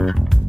Mm-hmm.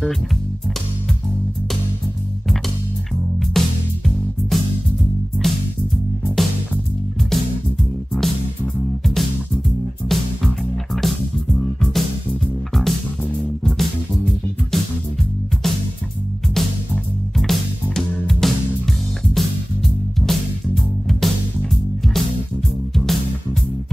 Thank you.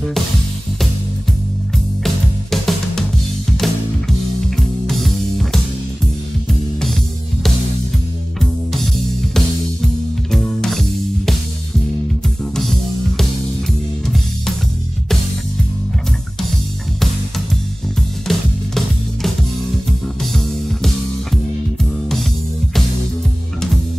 Mm-hmm.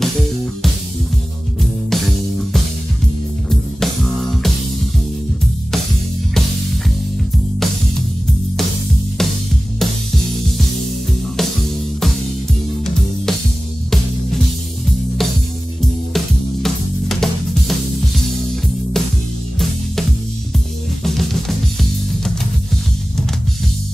Música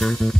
Mm-hmm.